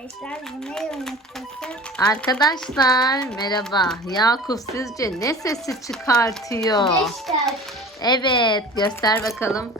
Arkadaşlar bu ne yumurtası? Arkadaşlar merhaba. Yakup sizce ne sesi çıkartıyor? Beşler. Evet göster bakalım.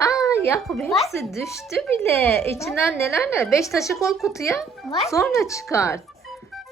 Aa Yakup hepsi düştü bile. İçinden neler neler. Beş taşı koy kutuya. Var. Sonra çıkar.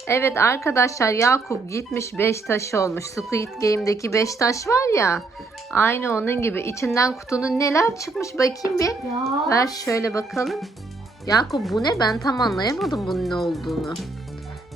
Evet arkadaşlar Yakup gitmiş 5 taş olmuş. Squid Game'deki 5 taş var ya. Aynı onun gibi. İçinden kutunun neler çıkmış bakayım bir. Ya. Ver şöyle bakalım. Yakup bu ne? Ben tam anlayamadım bunun ne olduğunu.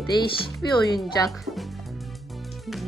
Değişik bir oyuncak.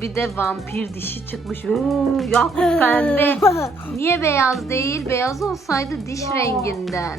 Bir de vampir dişi çıkmış. Oo, Yakup pembe. Niye beyaz değil? Beyaz olsaydı diş Ya. renginden.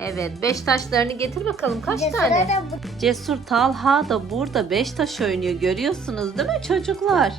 Evet, beş taşlarını getir bakalım. Kaç de tane? bu- Cesur Talha da burada 5 taş oynuyor. Görüyorsunuz değil mi çocuklar?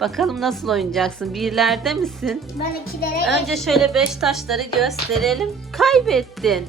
Bakalım nasıl oynayacaksın? Birlerde misin? Ben ikilere Önce şöyle 5 taşları gösterelim. Kaybettin.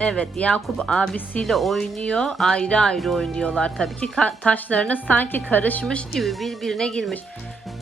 Evet Yakup abisiyle oynuyor. Ayrı ayrı oynuyorlar tabii ki. Taşlarını sanki karışmış gibi birbirine girmiş.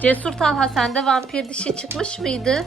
Cesur Talha sende vampir dişi çıkmış mıydı?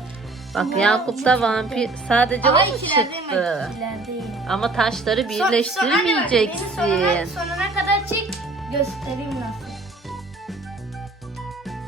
Bak Ne? Yakup'ta vampir sadece o Ama mu ikilerdeyim çıktı? ben ikilerdeyim. Ama taşları Son- son- anne bak, birleştirmeyeceksin. beni sonuna, sonuna kadar çek göstereyim nasıl.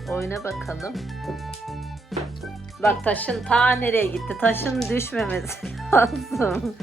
Oyna bakalım. Bak taşın ta nereye gitti? Taşın düşmemesi lazım.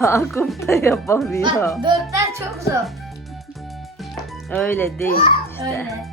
Yakup da yapamıyor. Bak dörtler çok zor. Öyle değil işte. Öyle.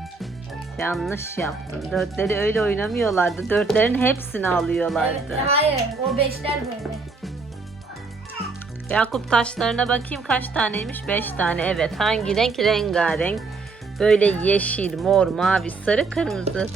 Yanlış yaptın. Dörtleri öyle oynamıyorlardı. Dörtlerin hepsini alıyorlardı. Evet, hayır o beşler böyle. Yakup taşlarına bakayım kaç taneymiş? Beş tane. Evet. Hangi renk? Rengarenk. Böyle yeşil, mor, mavi, sarı, kırmızı.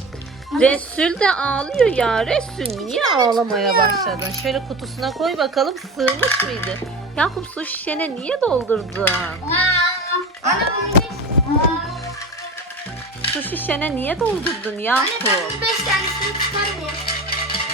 Resul de ağlıyor ya. Resul niye ağlamaya başladın? Şöyle kutusuna koy bakalım sığmış mıydı? Yakup su şişene niye doldurdun? Anne bunu beş. Su şişene niye doldurdun Anne Yakup? bu beş tanesini çıkarmayayım.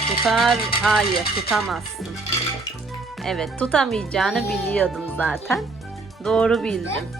Tutar. Hayır tutamazsın. Evet tutamayacağını biliyordum zaten. Doğru bildim.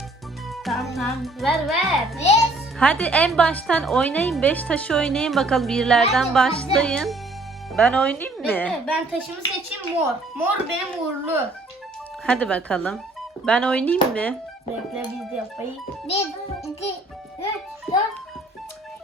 Tamam tamam ver ver. Beş. Hadi en baştan oynayın. Beş taşı oynayın bakalım. Birlerden Hadi, başlayın. Ben oynayayım mı? Bekle ben taşımı seçeyim mor. Mor benim uğurlu. Hadi bakalım. Ben oynayayım mı? Bekle biz de yapayım. Bir, iki, üç, dört.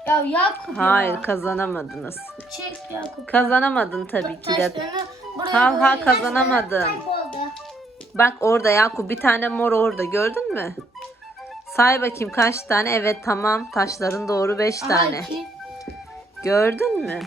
Ya Yakup Hayır ya. kazanamadınız. Çek Yakup. Kazanamadın tabii ki de. Taşlarını buraya kazanamadın. Bak orada Yakup bir tane mor orada gördün mü? Say bakayım kaç tane? Evet tamam taşların doğru beş Aha, tane. iki. Gördün mü?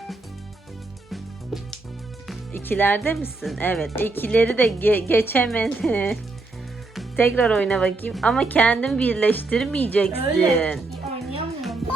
İkilerde misin? Evet. ikileri de ge- geçemedi. Tekrar oyna bakayım. Ama kendin birleştirmeyeceksin. Öyle. Oynayamıyorum.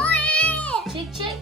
Çek çek.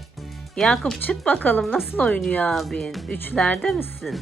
Yakup çık bakalım nasıl oynuyor abin? Üçlerde misin?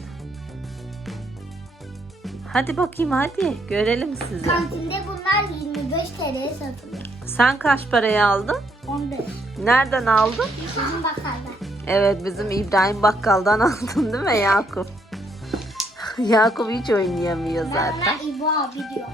Hadi bakayım hadi. Görelim sizi. Kantinde bunlar 25 TL'ye satılıyor. Sen kaç paraya aldın? 15. Nereden aldın? Bizim bakarlar. Evet bizim İbrahim Bakkal'dan aldın değil mi Yakup? Yakup hiç oynayamıyor Ben zaten. ona İbo abi diyor.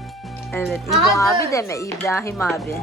Evet İbo abi dört. deme İbrahim abi.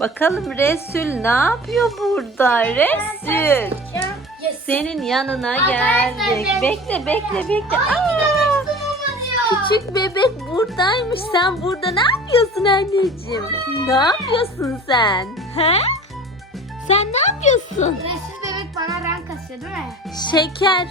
Bakalım Resul ne yapıyor burada? Resul Yes. Senin yanına Arkadaşlar, geldik. ben- Bekle bekle bekle. Aa, küçük bebek buradaymış. Sen burada ne yapıyorsun anneciğim? Ne yapıyorsun sen? He? Sen ne yapıyorsun? Resim bebek bana rank kasıyor değil mi? Şeker.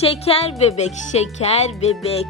Şeker bebek, şeker bebek.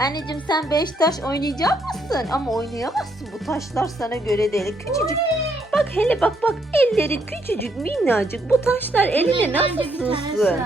Anneciğim sen beş taş oynayacak mısın? Ama oynayamazsın. Bu taşlar sana göre değil. Küçücük. Bak hele bak bak. Elleri küçücük minnacık. Bu taşlar eline nasıl Bence bir tane sığsın?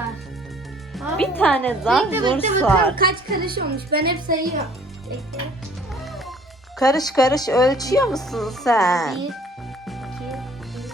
Bir tane zar Bekle zor bekle sığar. bakalım kaç karış olmuş. Ben hep sayıyorum. Bekle. Karış karış ölçüyor musun sen? Bir, iki, üç,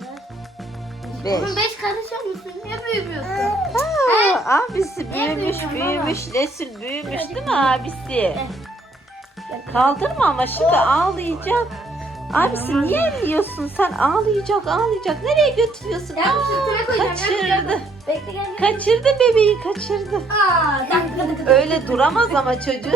dört. Beş. Oğlum beş karış olmuşsun. Niye büyümüyorsun? Abisi büyümüş büyüyorum büyümüş. Resul büyümüş değil mi abisi? Kaldırma ama şimdi ağlayacak. Abisi niye elliyorsun sen? Ağlayacak ağlayacak. Nereye götürüyorsun? Ya sırtına koyacağım. kaçırdı. Bekle gel. Kaçırdı bebeği kaçırdı. Aa. Öyle duramaz ama çocuğu.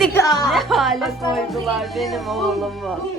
ne hale koydular benim oğlumu.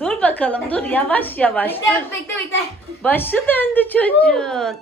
Dur bakalım dur yavaş yavaş. Dur. Bekle bekle bekle. Başı döndü çocuğun.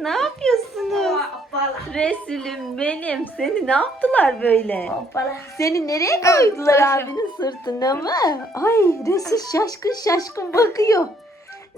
Ne yapıyorsunuz? Hoppala. Resulüm benim. Seni ne yaptılar böyle? Hoppala. Seni nereye koydular abinin sırtına mı? Ay Resul şaşkın şaşkın bakıyor.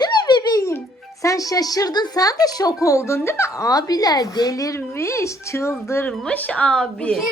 Değil mi bebeğim? Sen şaşırdın sen de şok oldun değil mi? Abiler delirmiş, çıldırmış abi.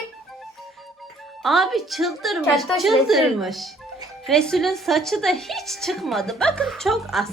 Abi çıldırmış, Keltoş çıldırmış. Resul'ün saçı da hiç çıkmadı. Bakın çok az.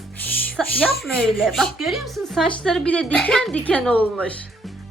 Sa- yapma öyle. Bak görüyor musun saçları bile diken diken olmuş.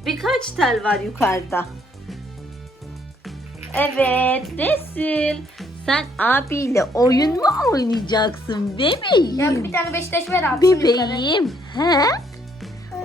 Birkaç tel var yukarıda. Evet Resul. Sen abiyle oyun mu oynayacaksın bebeğim? Ya bir tane Beşiktaş ver abi. Bebeğim. He?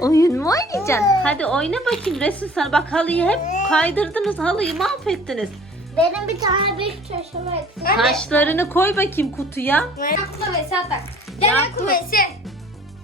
Oyun mu oynayacaksın? Hadi oyna bakayım Resul sana. Bak halıyı hep kaydırdınız. Halıyı mahvettiniz. Benim bir tane çocuğum eksik. Hadi. Taşlarını koy bakayım kutuya. Yakup'la Vese atak. Gel Yakup. Yakup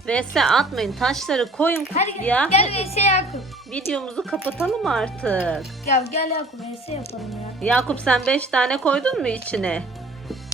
Vese. Atmayın. Taşları koyun Hadi kutuya. gel, gel Vese Yakup. Videomuzu kapatalım artık. Ya gel Yakup Vese yapalım ya. Yakup sen 5 tane koydun mu içine?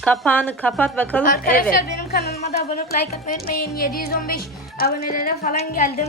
Kapağını kapat bakalım. Arkadaşlar evet. benim kanalıma da abone olup like atmayı unutmayın. 715 abonelere falan geldim.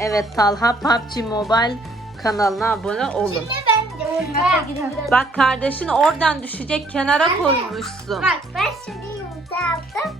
Evet Talha PUBG Mobile kanalına abone olun. Şimdi ben Bak kardeşin oradan düşecek kenara koymuşsun. Bak ben şimdi yumurta yaptım.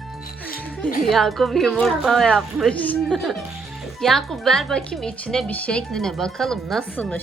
Yakup yumurta yapmış. Yakup ver bakayım içine bir şekline bakalım nasılmış.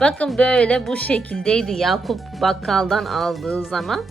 Bakın böyle bu şekildeydi Yakup bakkaldan aldığı zaman.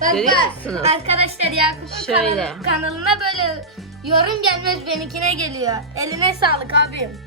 Bak Görüyor bak musunuz? arkadaşlar Yakup'un Şöyle. kanal- kanalına böyle yorum gelmez benimkine geliyor. Eline sağlık abim.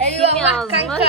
Eyvallah kanka.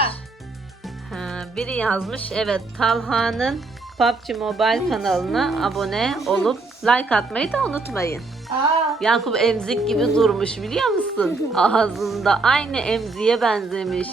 Ha, biri yazmış evet Talha'nın PUBG Mobile kanalına abone olup like atmayı da unutmayın. Aa, Yakup emzik gibi durmuş biliyor musun? Ağzında aynı emziğe benzemiş.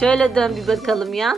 Şöyle dön bir bakalım ya.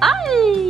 Ay!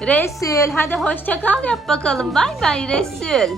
Resul hadi hoşça kal yap bakalım. Bay bay Resul.